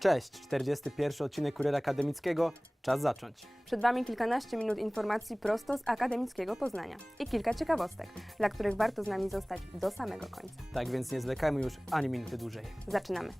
Cześć, 41 odcinek Kuriera Akademickiego. Czas zacząć. Przed Wami kilkanaście minut informacji prosto z akademickiego Poznania i kilka ciekawostek, dla których warto z nami zostać do samego końca. Tak więc nie zwlekajmy już ani minuty dłużej. Zaczynamy.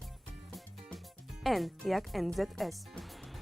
N jak NZS.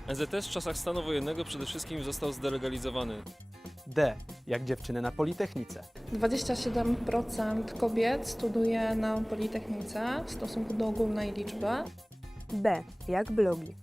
NZS w czasach stanu wojennego przede wszystkim został zdelegalizowany. D jak dziewczyny na Politechnice. 27% kobiet studiuje na Politechnice w stosunku do ogólnej liczby. B jak blogi.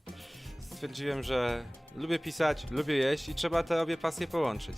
Stwierdziłem, że lubię pisać, lubię jeść i trzeba te obie pasje połączyć.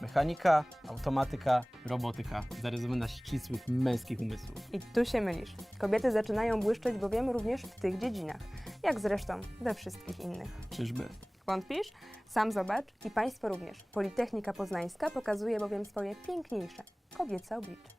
Mechanika, automatyka, robotyka. Zarysowane na ścisłych męskich umysłów. I tu się mylisz. Kobiety zaczynają błyszczeć bowiem również w tych dziedzinach, jak zresztą we wszystkich innych. Czyżby? Wątpisz? Sam zobacz i Państwo również. Politechnika Poznańska pokazuje bowiem swoje piękniejsze kobiece oblicze.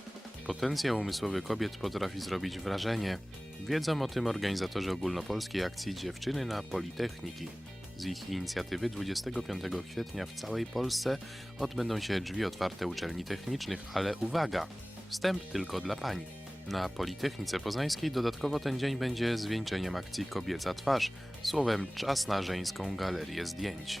Potencjał umysłowy kobiet potrafi zrobić wrażenie. Wiedzą o tym organizatorzy ogólnopolskiej akcji Dziewczyny na Politechniki. Z ich inicjatywy 25 kwietnia w całej Polsce odbędą się drzwi otwarte uczelni technicznych, ale uwaga! Wstęp tylko dla pań. Na Politechnice Poznańskiej dodatkowo ten dzień będzie zwieńczeniem akcji Kobieca Twarz, słowem czas na żeńską galerię zdjęć.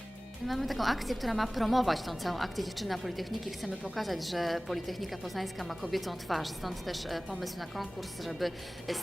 Mamy taką akcję, która ma promować tą całą akcję Dziewczyna Politechniki. Chcemy pokazać, że Politechnika Poznańska ma kobiecą twarz. Stąd też e, pomysł na konkurs, żeby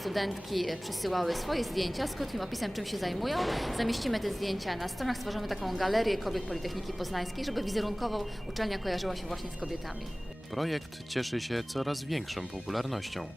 studentki e, przysyłały swoje zdjęcia z krótkim opisem, czym się zajmują. Zamieścimy te zdjęcia na stronach, stworzymy taką galerię kobiet Politechniki Poznańskiej, żeby wizerunkowo uczelnia kojarzyła się właśnie z kobietami. Projekt cieszy się coraz większą popularnością.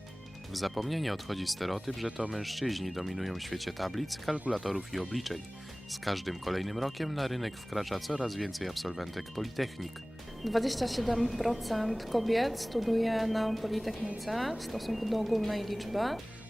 W zapomnienie odchodzi stereotyp, że to mężczyźni dominują w świecie tablic, kalkulatorów i obliczeń. Z każdym kolejnym rokiem na rynek wkracza coraz więcej absolwentek politechnik. 27% kobiet studiuje na Politechnice w stosunku do ogólnej liczby.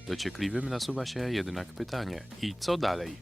Dociekliwym nasuwa się jednak pytanie: i co dalej?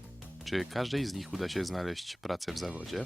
Czy każdej z nich uda się znaleźć pracę w zawodzie?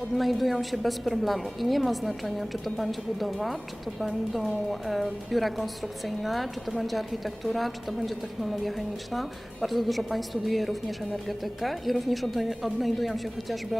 Odnajdują się bez problemu i nie ma znaczenia, czy to będzie budowa, czy to będą e, biura konstrukcyjne, czy to będzie architektura, czy to będzie technologia chemiczna. Bardzo dużo pań studiuje również energetykę i również odnaj- odnajdują się chociażby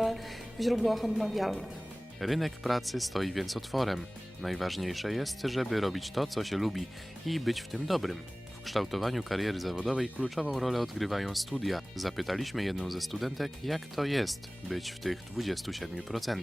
w źródłach odnawialnych. Rynek pracy stoi więc otworem. Najważniejsze jest, żeby robić to, co się lubi i być w tym dobrym. W kształtowaniu kariery zawodowej kluczową rolę odgrywają studia. Zapytaliśmy jedną ze studentek, jak to jest być w tych 27%.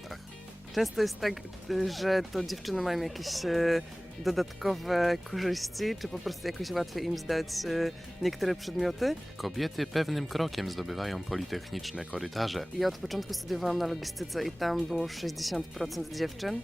Często jest tak, y, że to dziewczyny mają jakieś y, dodatkowe korzyści, czy po prostu jakoś łatwiej im zdać y, niektóre przedmioty. Kobiety pewnym krokiem zdobywają politechniczne korytarze, Ja od początku studiowałam na logistyce i tam było 60% dziewczyn.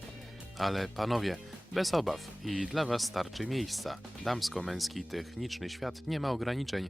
ale panowie, bez obaw i dla was starczy miejsca. Damsko-męski techniczny świat nie ma ograniczeń,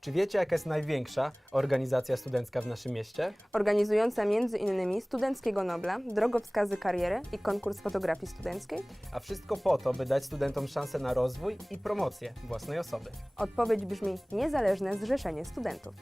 Czy wiecie, jaka jest największa organizacja studencka w naszym mieście? Organizująca m.in. Studenckiego Nobla, drogowskazy kariery i konkurs fotografii studenckiej? A wszystko po to, by dać studentom szansę na rozwój i promocję własnej osoby. Odpowiedź brzmi Niezależne Zrzeszenie Studentów.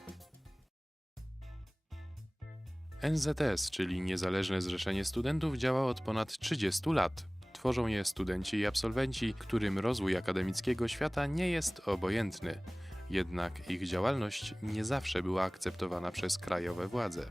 NZS, czyli Niezależne Zrzeszenie Studentów, działa od ponad 30 lat. Tworzą je studenci i absolwenci, którym rozwój akademickiego świata nie jest obojętny. Jednak ich działalność nie zawsze była akceptowana przez krajowe władze.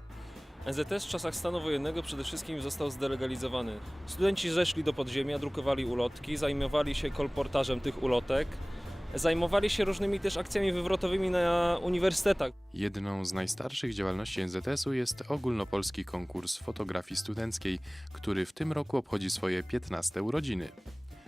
NZS w czasach stanu wojennego przede wszystkim został zdelegalizowany. Studenci zeszli do podziemia, drukowali ulotki, zajmowali się kolportażem tych ulotek, zajmowali się różnymi też akcjami wywrotowymi na uniwersytetach. Jedną z najstarszych działalności NZS-u jest ogólnopolski konkurs fotografii studenckiej, który w tym roku obchodzi swoje 15 urodziny.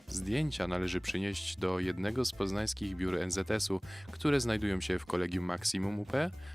Zdjęcia należy przynieść do jednego z poznańskich biur NZS-u, które znajdują się w Kolegium Maksimum UP,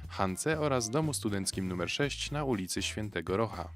Hance oraz Domu Studenckim nr 6 na ulicy Świętego Rocha.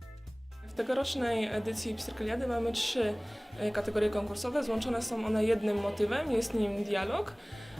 W tegorocznej edycji Psyrkeliady mamy trzy e, kategorie konkursowe. Złączone są one jednym motywem, jest nim dialog,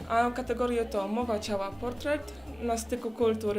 a kategorie to mowa ciała portret, na styku kultur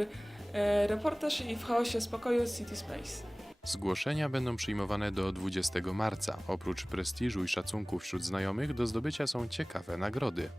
e, reportaż i w chaosie spokoju City Space. Zgłoszenia będą przyjmowane do 20 marca. Oprócz prestiżu i szacunku wśród znajomych do zdobycia są ciekawe nagrody.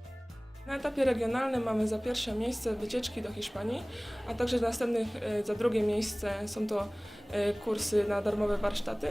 Na etapie regionalnym mamy za pierwsze miejsce wycieczki do Hiszpanii, a także następnych e, za drugie miejsce są to e, kursy na darmowe warsztaty.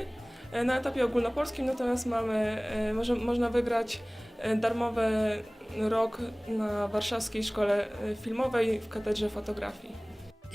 E, Na etapie ogólnopolskim natomiast mamy, może, można wygrać darmowy rok na Warszawskiej Szkole Filmowej w katedrze fotografii.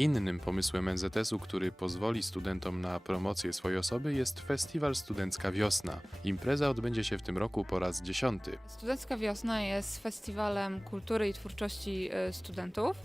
Innym pomysłem NZS-u, który pozwoli studentom na promocję swojej osoby jest Festiwal Studencka Wiosna. Impreza odbędzie się w tym roku po raz dziesiąty. Studencka Wiosna jest festiwalem kultury i twórczości e, studentów.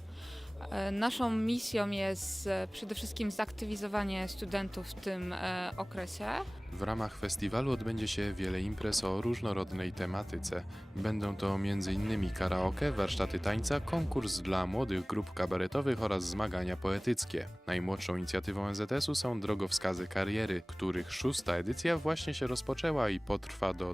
E, Naszą misją jest e, przede wszystkim zaktywizowanie studentów w tym e, okresie. W ramach festiwalu odbędzie się wiele imprez o różnorodnej tematyce. Będą to m.in. karaoke, warsztaty tańca, konkurs dla młodych grup kabaretowych oraz zmagania poetyckie. Najmłodszą inicjatywą NZS-u są drogowskazy kariery, których szósta edycja właśnie się rozpoczęła i potrwa do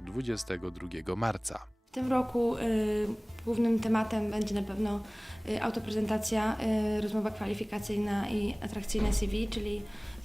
22 marca. W tym roku y, głównym tematem będzie na pewno y, autoprezentacja, y, rozmowa kwalifikacyjna i atrakcyjne CV, czyli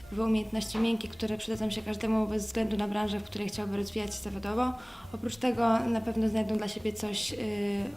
typowe umiejętności miękkie, które przydadzą się każdemu bez względu na branżę, w której chciałby rozwijać się zawodowo. Oprócz tego na pewno znajdą dla siebie coś y,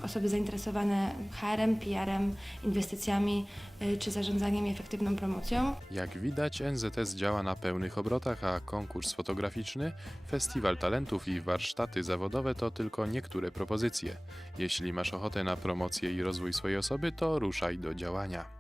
osoby zainteresowane HR-em, PR-em, inwestycjami y, czy zarządzaniem i efektywną promocją. Jak widać, NZS działa na pełnych obrotach, a konkurs fotograficzny, festiwal talentów i warsztaty zawodowe to tylko niektóre propozycje. Jeśli masz ochotę na promocję i rozwój swojej osoby, to ruszaj do działania.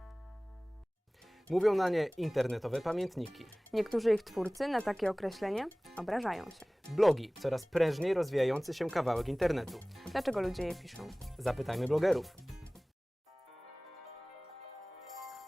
Mówią na nie internetowe pamiętniki. Niektórzy ich twórcy na takie określenie obrażają się. Blogi, coraz prężniej rozwijający się kawałek internetu. Dlaczego ludzie je piszą? Zapytajmy blogerów.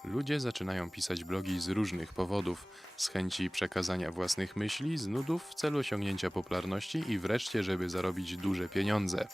Ludzie zaczynają pisać blogi z różnych powodów: z chęci przekazania własnych myśli, z nudów w celu osiągnięcia popularności i wreszcie, żeby zarobić duże pieniądze.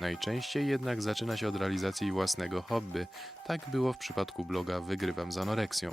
Najczęściej jednak zaczyna się od realizacji własnego hobby. Tak było w przypadku bloga Wygrywam z anoreksją.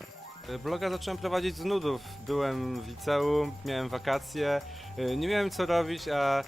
Y, Bloga zacząłem prowadzić z nudów. Byłem w liceum, miałem wakacje, y, nie miałem co robić, a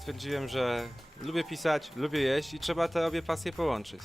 stwierdziłem, że lubię pisać, lubię jeść i trzeba te obie pasje połączyć.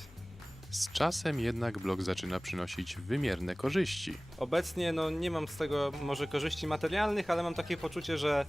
Z czasem jednak blog zaczyna przynosić wymierne korzyści. Obecnie no, nie mam z tego może korzyści materialnych, ale mam takie poczucie, że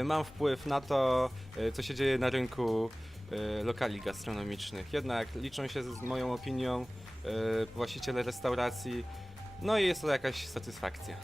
y, mam wpływ na to, y, co się dzieje na rynku y, lokali gastronomicznych. Jednak liczą się z moją opinią y, właściciele restauracji, no i jest to jakaś satysfakcja.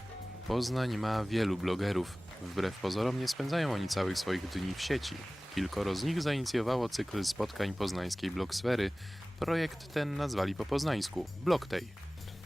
Poznań ma wielu blogerów. Wbrew pozorom nie spędzają oni całych swoich dni w sieci. Kilkoro z nich zainicjowało cykl spotkań poznańskiej blogsfery. Projekt ten nazwali po poznańsku Blogtej.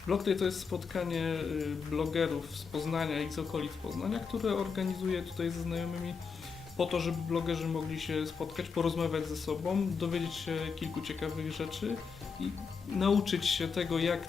Blog Day to jest spotkanie y, blogerów z Poznania i z okolic Poznania, które organizuję tutaj ze znajomymi po to, żeby blogerzy mogli się spotkać, porozmawiać ze sobą, dowiedzieć się kilku ciekawych rzeczy i nauczyć się tego, jak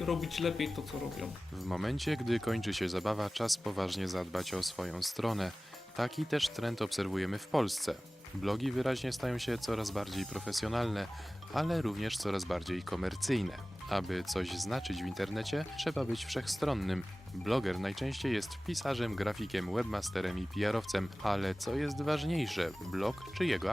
y, robić lepiej to, co robią. W momencie, gdy kończy się zabawa, czas poważnie zadbać o swoją stronę. Taki też trend obserwujemy w Polsce. Blogi wyraźnie stają się coraz bardziej profesjonalne, ale również coraz bardziej komercyjne. Aby coś znaczyć w internecie, trzeba być wszechstronnym. Bloger najczęściej jest pisarzem, grafikiem, webmasterem i PR-owcem, ale co jest ważniejsze, blog czy jego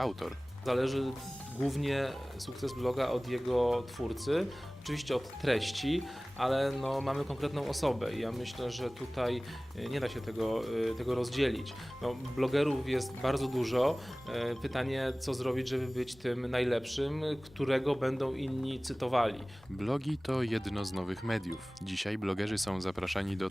autor? Zależy głównie sukces bloga od jego twórcy, oczywiście od treści, ale no, mamy konkretną osobę i ja myślę, że tutaj y, nie da się tego, y, tego rozdzielić. No, blogerów jest bardzo dużo. E, Pytanie, co zrobić, żeby być tym najlepszym, którego będą inni cytowali. Blogi to jedno z nowych mediów. Dzisiaj blogerzy są zapraszani do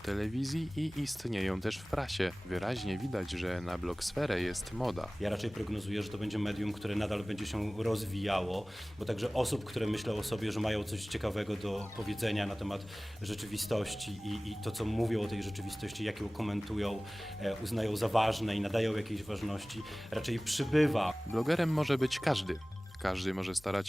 telewizji i istnieją też w prasie. Wyraźnie widać, że na blogsferę jest moda. Ja raczej prognozuję, że to będzie medium, które nadal będzie się rozwijało, bo także osób, które myślą o sobie, że mają coś ciekawego do powiedzenia na temat rzeczywistości i, i to, co mówią o tej rzeczywistości, jak ją komentują, e, uznają za ważne i nadają jakiejś ważności, raczej przybywa. Blogerem może być każdy. Każdy może starać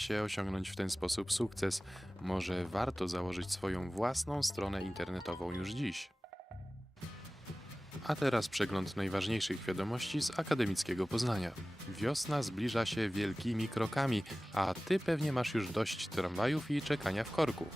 się osiągnąć w ten sposób sukces. Może warto założyć swoją własną stronę internetową już dziś. A teraz przegląd najważniejszych wiadomości z akademickiego Poznania. Wiosna zbliża się wielkimi krokami, a ty pewnie masz już dość tramwajów i czekania w korku.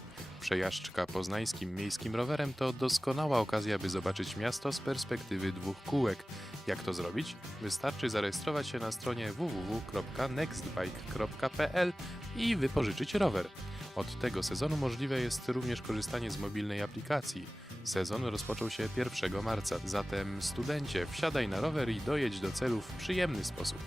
Przejażdżka poznańskim miejskim rowerem to doskonała okazja, by zobaczyć miasto z perspektywy dwóch kółek. Jak to zrobić? Wystarczy zarejestrować się na stronie www.nextbike.pl i wypożyczyć rower. Od tego sezonu możliwe jest również korzystanie z mobilnej aplikacji. Sezon rozpoczął się 1 marca, zatem studencie, wsiadaj na rower i dojedź do celu w przyjemny sposób.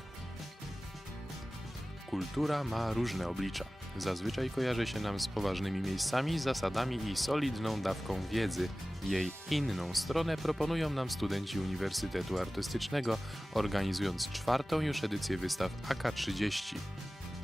Kultura ma różne oblicza. Zazwyczaj kojarzy się nam z poważnymi miejscami, zasadami i solidną dawką wiedzy. Jej inną stronę proponują nam studenci Uniwersytetu Artystycznego, organizując czwartą już edycję wystaw AK30.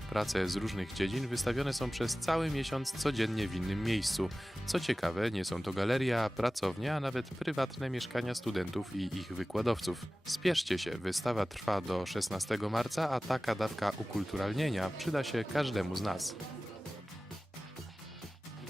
Prace z różnych dziedzin wystawione są przez cały miesiąc codziennie w innym miejscu. Co ciekawe, nie są to galeria, pracownia, a nawet prywatne mieszkania studentów i ich wykładowców. Spieszcie się, wystawa trwa do 16 marca, a taka dawka ukulturalnienia przyda się każdemu z nas.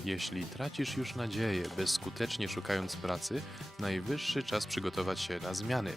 Jeśli tracisz już nadzieję, bezskutecznie szukając pracy, najwyższy czas przygotować się na zmiany.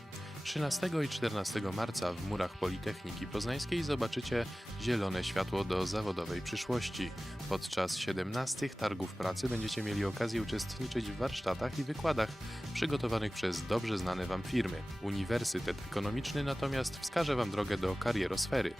13 i 14 marca w murach Politechniki Poznańskiej zobaczycie zielone światło do zawodowej przyszłości. Podczas 17 targów pracy będziecie mieli okazję uczestniczyć w warsztatach i wykładach przygotowanych przez dobrze znane Wam firmy. Uniwersytet Ekonomiczny natomiast wskaże Wam drogę do karierosfery.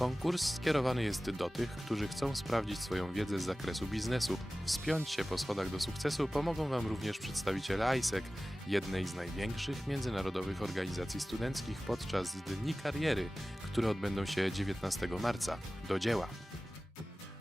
Konkurs skierowany jest do tych, którzy chcą sprawdzić swoją wiedzę z zakresu biznesu. Wspiąć się po schodach do sukcesu pomogą Wam również przedstawiciele ISEC, jednej z największych międzynarodowych organizacji studenckich podczas Dni Kariery, które odbędą się 19 marca. Do dzieła!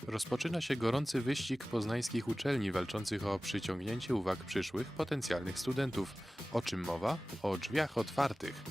Rozpoczyna się gorący wyścig poznańskich uczelni walczących o przyciągnięcie uwag przyszłych potencjalnych studentów. O czym mowa? O drzwiach otwartych.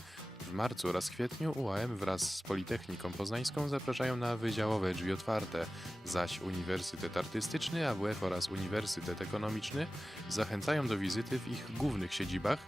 W marcu oraz kwietniu UAM wraz z Politechniką Poznańską zapraszają na wydziałowe drzwi otwarte, zaś Uniwersytet Artystyczny, AWF oraz Uniwersytet Ekonomiczny zachęcają do wizyty w ich głównych siedzibach,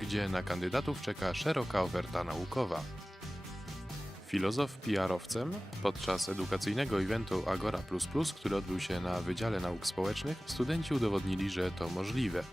gdzie na kandydatów czeka szeroka oferta naukowa. Filozof PR-owcem podczas edukacyjnego eventu Agora, który odbył się na Wydziale Nauk Społecznych, studenci udowodnili, że to możliwe.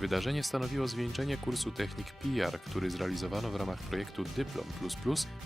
Wydarzenie stanowiło zwieńczenie kursu Technik PR, który zrealizowano w ramach projektu Dyplom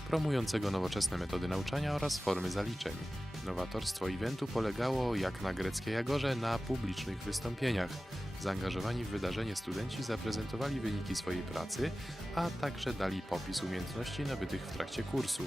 promującego nowoczesne metody nauczania oraz formy zaliczeń. Nowatorstwo eventu polegało, jak na greckiej Agorze, na publicznych wystąpieniach. Zaangażowani w wydarzenie studenci zaprezentowali wyniki swojej pracy, a także dali popis umiejętności nabytych w trakcie kursu.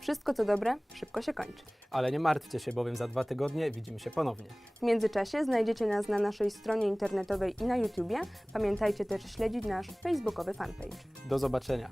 Wszystko co dobre, szybko się kończy. Ale nie martwcie się, bowiem za dwa tygodnie widzimy się ponownie. W międzyczasie znajdziecie nas na naszej stronie internetowej i na YouTubie. Pamiętajcie też śledzić nasz facebookowy fanpage. Do zobaczenia.